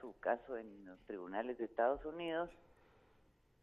su caso en los tribunales de Estados Unidos.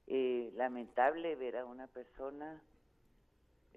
Eh, lamentable ver a una persona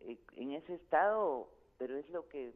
eh, en ese estado, pero es lo que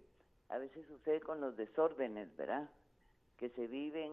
a veces sucede con los desórdenes, ¿verdad? Que se viven,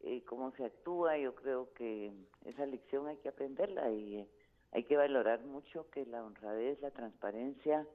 eh, cómo se actúa. Yo creo que esa lección hay que aprenderla y eh, hay que valorar mucho que la honradez, la transparencia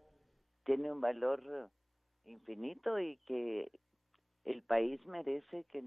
tiene un valor infinito y que el país merece que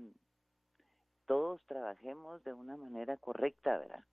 todos trabajemos de una manera correcta, ¿verdad?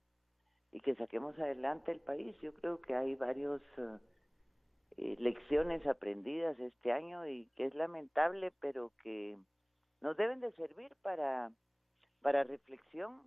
Y que saquemos adelante el país. Yo creo que hay varios eh, lecciones aprendidas este año y que es lamentable, pero que nos deben de servir para, para reflexión,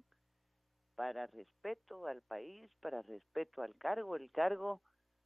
para respeto al país, para respeto al cargo. El cargo,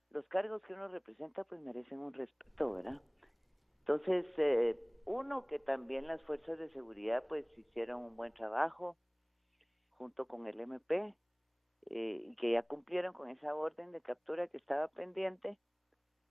los cargos que uno representa, pues merecen un respeto, ¿verdad? Entonces, eh, uno, que también las fuerzas de seguridad, pues hicieron un buen trabajo junto con el MP, eh, y que ya cumplieron con esa orden de captura que estaba pendiente.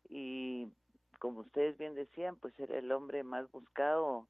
Y como ustedes bien decían, pues era el hombre más buscado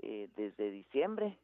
eh, desde diciembre.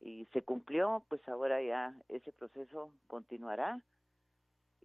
Y se cumplió, pues ahora ya ese proceso continuará.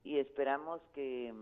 Y esperamos que,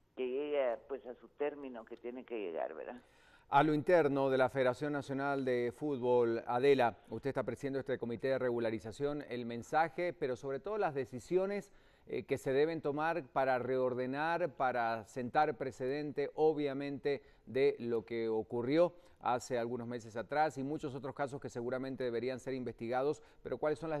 que llegue pues a su término que tiene que llegar, ¿verdad? A lo interno de la Federación Nacional de Fútbol, Adela, usted está presidiendo este comité de regularización, el mensaje, pero sobre todo las decisiones eh, que se deben tomar para reordenar, para sentar precedente, obviamente, de lo que ocurrió hace algunos meses atrás y muchos otros casos que seguramente deberían ser investigados, pero cuáles son las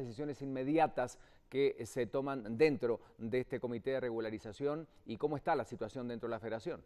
decisiones inmediatas que se toman dentro de este comité de regularización y cómo está la situación dentro de la federación.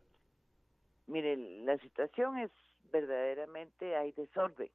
Mire, la situación es verdaderamente, hay desorden.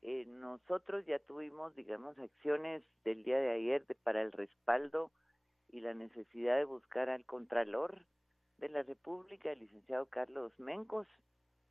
Eh, nosotros ya tuvimos, digamos, acciones del día de ayer para el respaldo y la necesidad de buscar al Contralor de la República, el licenciado Carlos Mencos,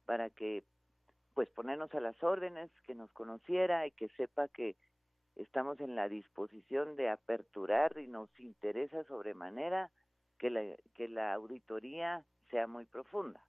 para que pues ponernos a las órdenes, que nos conociera y que sepa que estamos en la disposición de aperturar y nos interesa sobremanera que la, que la auditoría sea muy profunda.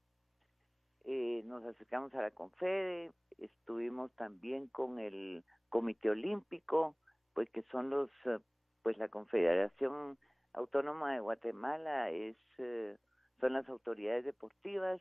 Eh, nos acercamos a la Confede, estuvimos también con el Comité Olímpico, pues que son los, eh, pues la Confederación Autónoma de Guatemala es, eh, son las autoridades deportivas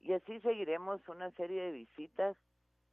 y así seguiremos una serie de visitas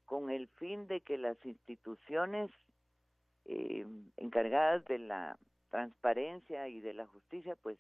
con el fin de que las instituciones eh, encargadas de la transparencia y de la justicia pues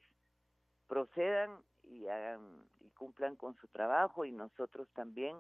procedan y hagan y cumplan con su trabajo y nosotros también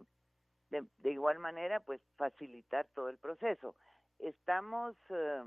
de, igual manera pues facilitar todo el proceso estamos eh,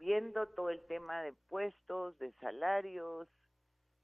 viendo todo el tema de puestos, de salarios,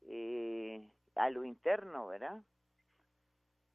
eh, a lo interno, ¿verdad?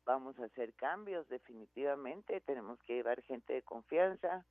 Vamos a hacer cambios definitivamente, tenemos que llevar gente de confianza,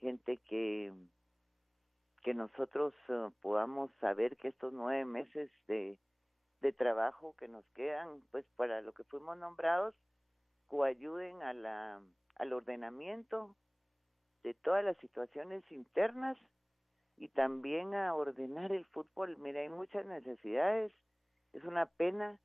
gente que, que nosotros uh, podamos saber que estos nueve meses de, de trabajo que nos quedan, pues para lo que fuimos nombrados, coayuden a la, al ordenamiento de todas las situaciones internas y también a ordenar el fútbol. Mira, hay muchas necesidades. Es una pena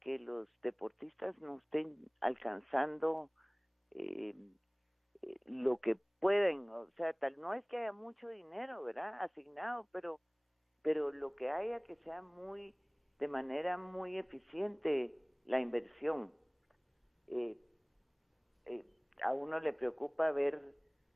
que los deportistas no estén alcanzando eh, eh, lo que pueden. O sea, tal no es que haya mucho dinero, ¿verdad? Asignado, pero pero lo que haya que sea muy de manera muy eficiente la inversión. Eh, a uno le preocupa ver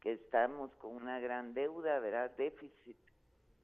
que estamos con una gran deuda, ¿verdad? Déficit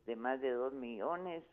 de más de dos millones,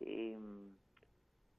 em,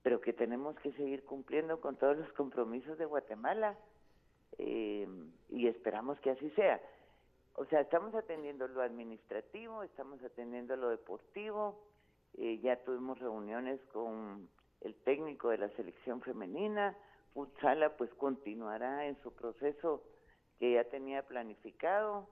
pero que tenemos que seguir cumpliendo con todos los compromisos de Guatemala em, y esperamos que así sea. O sea, estamos atendiendo lo administrativo, estamos atendiendo lo deportivo, eh, ya tuvimos reuniones con el técnico de la selección femenina, Futsala pues continuará en su proceso que ya tenía planificado,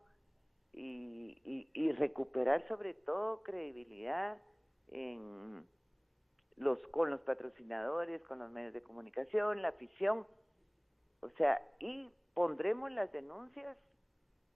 y, y, recuperar sobre todo credibilidad en los con los patrocinadores, con los medios de comunicación, la afición, o sea, y pondremos las denuncias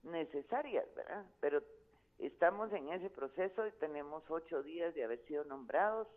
necesarias, ¿verdad? Pero estamos en ese proceso y tenemos ocho días de haber sido nombrados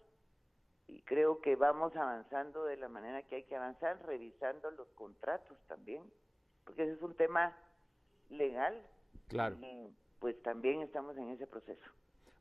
y creo que vamos avanzando de la manera que hay que avanzar, revisando los contratos también porque ese es un tema legal. Claro. Y pues también estamos en ese proceso.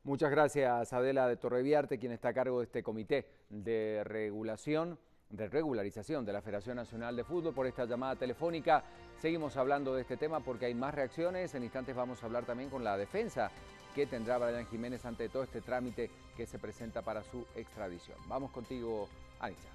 Muchas gracias, Adela de Torreviarte, quien está a cargo de este comité de regulación, de regularización de la Federación Nacional de Fútbol, por esta llamada telefónica. Seguimos hablando de este tema porque hay más reacciones. En instantes vamos a hablar también con la defensa que tendrá Brian Jiménez ante todo este trámite que se presenta para su extradición. Vamos contigo, Anissa.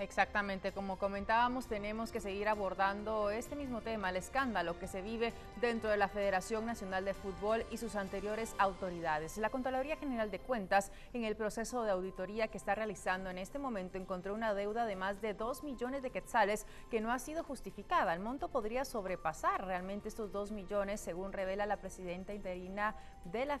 Exactamente, como comentábamos, tenemos que seguir abordando este mismo tema, el escándalo que se vive dentro de la Federación Nacional de Fútbol y sus anteriores autoridades. La Contraloría General de Cuentas, en el proceso de auditoría que está realizando en este momento, encontró una deuda de más de 2 millones de quetzales que no ha sido justificada. El monto podría sobrepasar realmente estos 2 millones, según revela la presidenta interina de la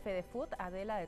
FedeFut, Adela de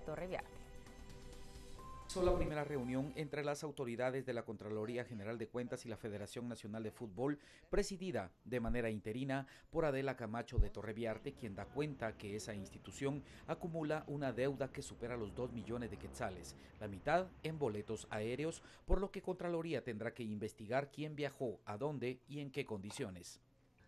Torreviarte la primera reunión entre las autoridades de la Contraloría General de Cuentas y la Federación Nacional de Fútbol, presidida de manera interina por Adela Camacho de Torreviarte, quien da cuenta que esa institución acumula una deuda que supera los 2 millones de quetzales, la mitad en boletos aéreos, por lo que Contraloría tendrá que investigar quién viajó, a dónde y en qué condiciones.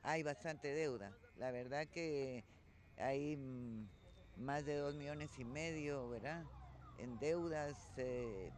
Hay bastante deuda, la verdad que hay mm, más de 2 millones y medio, ¿verdad? En deudas. Eh,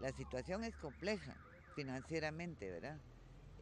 la situación es compleja financieramente, ¿verdad?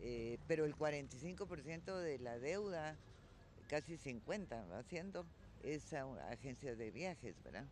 Eh, pero el 45% de la deuda, casi 50, va siendo, es a, agencias de viajes, ¿verdad?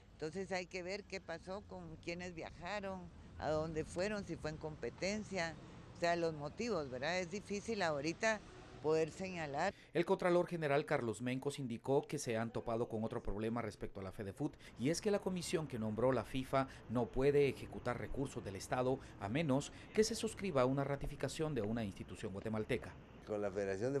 Entonces hay que ver qué pasó con quienes viajaron, a dónde fueron, si fue en competencia, o sea, los motivos, ¿verdad? Es difícil ahorita poder señalar. El Contralor General Carlos Mencos indicó que se han topado con otro problema respecto a la FEDEFUT y es que la comisión que nombró la FIFA no puede ejecutar recursos del Estado a menos que se suscriba una ratificación de una institución guatemalteca. Con la Federación de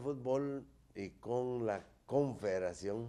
Fútbol y con la Confederación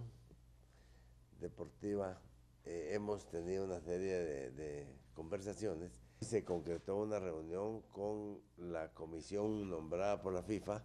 Deportiva eh, hemos tenido una serie de, de conversaciones. Se concretó una reunión con la comisión nombrada por la FIFA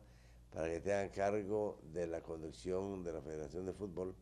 para que tengan cargo de la conducción de la Federación de Fútbol.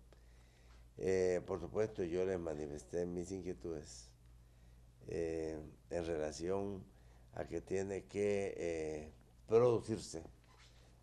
Eh, por supuesto, yo les manifesté mis inquietudes eh, en relación a que tiene que eh, producirse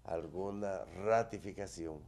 alguna ratificación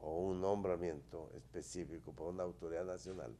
o un nombramiento específico por una autoridad nacional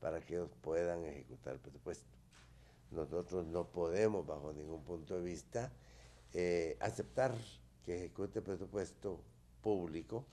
para que ellos puedan ejecutar el presupuesto. Nosotros no podemos, bajo ningún punto de vista, aceptar que ejecute presupuesto público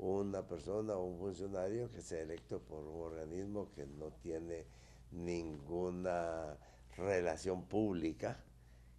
una persona o un funcionario que sea electo por un organismo que no tiene ninguna relación pública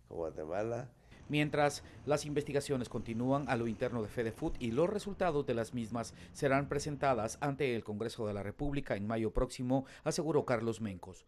con Guatemala. Mientras las investigaciones continúan a lo interno de FedeFood y los resultados de las mismas serán presentadas ante el Congreso de la República en mayo próximo, aseguró Carlos Mencos.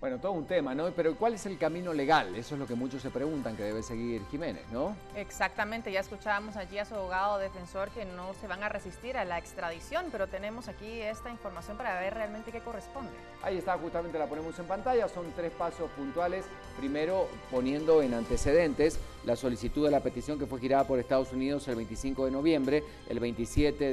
Bueno, todo un tema, ¿no? Pero ¿cuál es el camino legal? Eso es lo que muchos se preguntan que debe seguir Jiménez, ¿no? Exactamente, ya escuchábamos allí a su abogado defensor que no se van a resistir a la extradición, pero tenemos aquí esta información para ver realmente qué corresponde. Ahí está, justamente la ponemos en pantalla, son tres pasos puntuales. Primero, poniendo en antecedentes la solicitud de la petición que fue girada por Estados Unidos el 25 de noviembre, el 27 de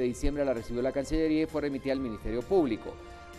diciembre la recibió la Cancillería y fue remitida al Ministerio Público.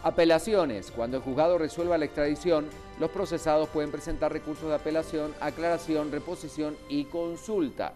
Apelaciones. Cuando el juzgado resuelva la extradición, los procesados pueden presentar recursos de apelación, aclaración, reposición y consulta.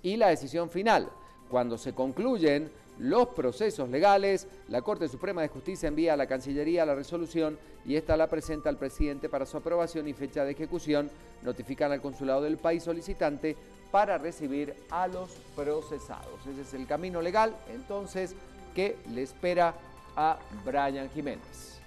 Y la decisión final. Cuando se concluyen los procesos legales, la Corte Suprema de Justicia envía a la Cancillería la resolución y esta la presenta al presidente para su aprobación y fecha de ejecución. Notifican al consulado del país solicitante para recibir a los procesados. Ese es el camino legal, entonces, que le espera a Brian Jiménez.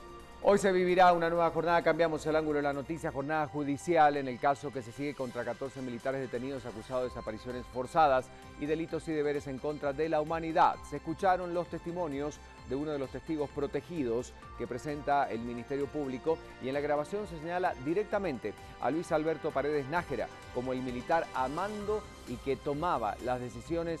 Hoy se vivirá una nueva jornada, cambiamos el ángulo de la noticia, jornada judicial en el caso que se sigue contra 14 militares detenidos acusados de desapariciones forzadas y delitos y deberes en contra de la humanidad. Se escucharon los testimonios de uno de los testigos protegidos que presenta el Ministerio Público y en la grabación se señala directamente a Luis Alberto Paredes Nájera como el militar a mando y que tomaba las decisiones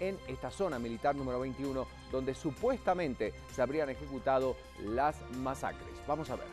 en esta zona militar número 21 donde supuestamente se habrían ejecutado las masacres. Vamos a ver.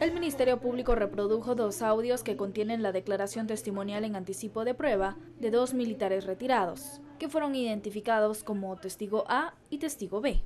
El Ministerio Público reprodujo dos audios que contienen la declaración testimonial en anticipo de prueba de dos militares retirados, que fueron identificados como testigo A y testigo B.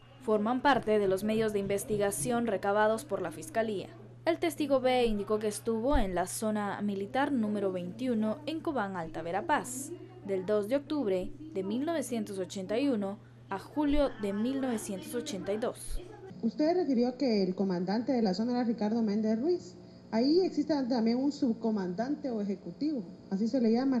Forman parte de los medios de investigación recabados por la Fiscalía. El testigo B indicó que estuvo en la zona militar número 21 en Cobán, Alta Verapaz, del 2 de octubre de 1981 a julio de 1982. Usted refirió que el comandante de la zona era Ricardo Méndez Ruiz. Ahí existe también un subcomandante o ejecutivo, así se le llama.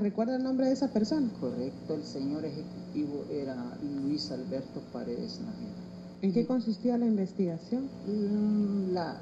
¿Recuerda el nombre de esa persona? Correcto, el señor ejecutivo era Luis Alberto Paredes Nájera. ¿En qué consistía la investigación? Mm, la,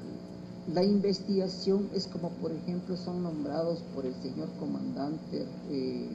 la investigación es como, por ejemplo, son nombrados por el señor comandante eh,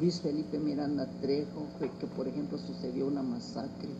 Luis Felipe Miranda Trejo, que, por ejemplo sucedió una masacre,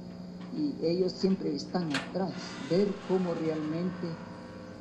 y ellos siempre están atrás, ver cómo realmente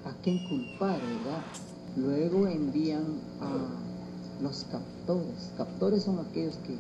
a quién culpar, ¿verdad? Luego envían a los captores. Captores son aquellos que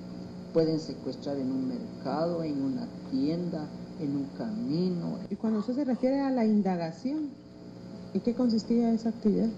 pueden secuestrar en un mercado, en una tienda, en un camino. Y cuando usted se refiere a la indagación, ¿en qué consistía esa actividad?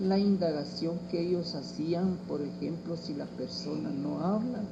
La indagación que ellos hacían, por ejemplo, si la persona no habla,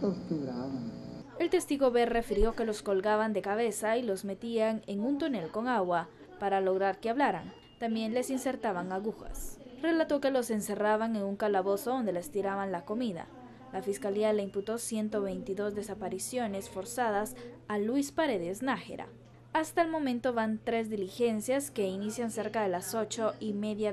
torturaban. El testigo B refirió que los colgaban de cabeza y los metían en un tonel con agua para lograr que hablaran. También les insertaban agujas. Relató que los encerraban en un calabozo donde les tiraban la comida. La fiscalía le imputó 122 desapariciones forzadas a Luis Paredes Nájera. Hasta el momento van tres diligencias que inician cerca de las ocho y media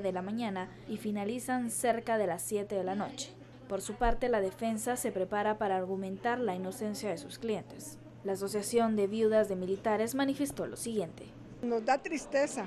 de la mañana y finalizan cerca de las 7 de la noche. Por su parte, la defensa se prepara para argumentar la inocencia de sus clientes. La Asociación de Viudas de Militares manifestó lo siguiente. Nos da tristeza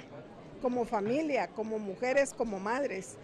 como familia, como mujeres, como madres.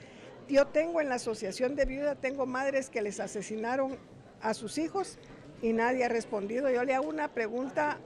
Yo tengo en la Asociación de Viudas, tengo madres que les asesinaron a sus hijos y nadie ha respondido. Yo le hago una pregunta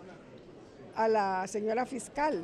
a la señora fiscal.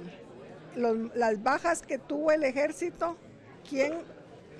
las bajas que tuvo el ejército, ¿quién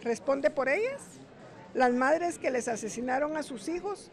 responde por ellas? Las madres que les asesinaron a sus hijos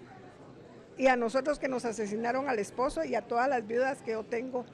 y a nosotros que nos asesinaron al esposo y a todas las viudas que yo tengo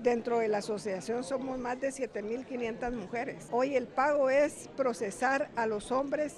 dentro de la asociación somos más de 7.500 mujeres. Hoy el pago es procesar a los hombres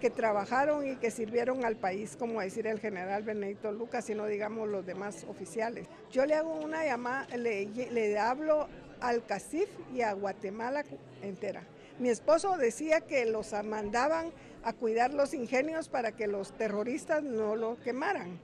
que trabajaron y que sirvieron al país, como decir el general Benedicto Lucas, y no digamos los demás oficiales. Yo le hago una llamada, le, le hablo al CACIF y a Guatemala entera. Mi esposo decía que los mandaban a cuidar los ingenios para que los terroristas no lo quemaran.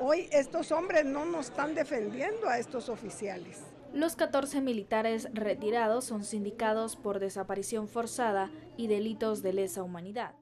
Hoy estos hombres no nos están defendiendo a estos oficiales. Los 14 militares retirados son sindicados por desaparición forzada y delitos de lesa humanidad.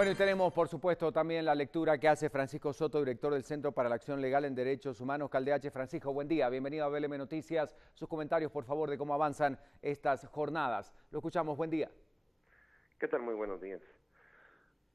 Bueno, y tenemos por supuesto también la lectura que hace Francisco Soto, director del Centro para la Acción Legal en Derechos Humanos, Caldeache. Francisco, buen día, bienvenido a BLM Noticias. Sus comentarios, por favor, de cómo avanzan estas jornadas. Lo escuchamos, buen día. ¿Qué tal? Muy buenos días.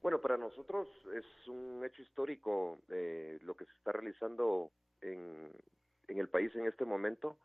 Bueno, para nosotros es un hecho histórico eh, lo que se está realizando en, en el país en este momento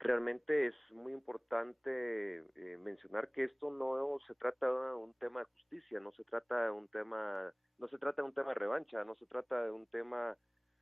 realmente es muy importante eh, mencionar que esto no se trata de un tema de justicia, no se trata de un tema, no se trata de un tema de revancha, no se trata de un tema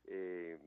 eh,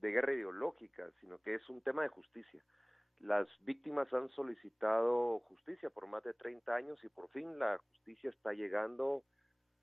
de guerra ideológica, sino que es un tema de justicia. Las víctimas han solicitado justicia por más de 30 años y por fin la justicia está llegando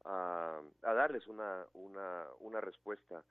a, darles una, una respuesta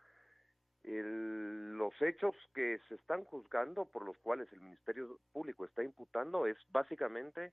los hechos que se están juzgando por los cuales el Ministerio Público está imputando es básicamente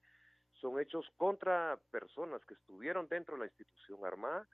son hechos contra personas que estuvieron dentro de la institución armada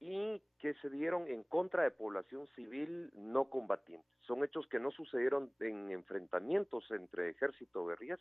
y que se dieron en contra de población civil no combatiente. Son hechos que no sucedieron en enfrentamientos entre ejército guerrillas,